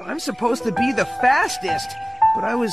I'm supposed to be the fastest, but I was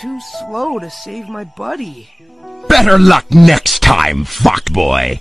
too slow to save my buddy. Better luck next time, fuckboy.